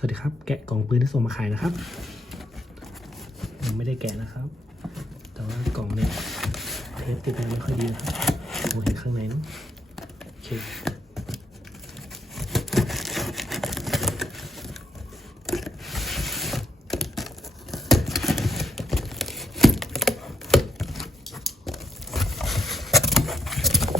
สวัสดีครับ แกะกล่องปืนที่ส่งมาขายนะครับยังไม่ได้แกะนะครับ แต่ว่ากล่องเนี่ยเทปติดกันไม่ค่อยดีนะครับมเห็นข้างในเนะโอเค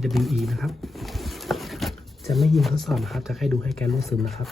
เป็น WE นะครับ จะไม่ยิงทดสอบนะครับ จะแค่ดูให้แกนรั่วซึมนะครับ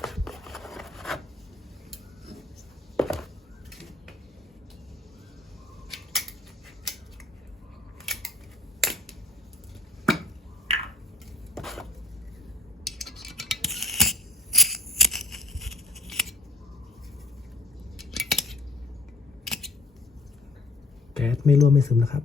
แก๊สไม่รั่วไม่ซึมนะครับ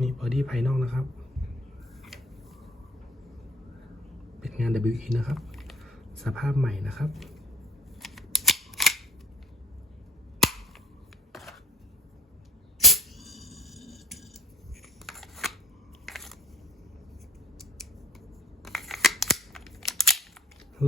นี่บอดี้ภายนอกนะครับ เป็น งาน WE นะครับ สภาพใหม่นะครับ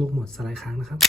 ลูกหมดสไลด์ค้างนะครับ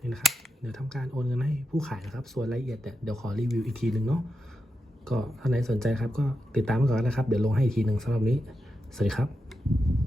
นี่นะครับ เดี๋ยวทำการโอนเงินให้ผู้ขายนะครับ ส่วนรายละเอียดเนี่ยเดี๋ยวขอรีวิวอีกทีหนึ่งเนาะก็ถ้าไหนสนใจครับก็ติดตามมาก่อนนะครับ เดี๋ยวลงให้อีกทีหนึ่งสำหรับนี้ สวัสดีครับ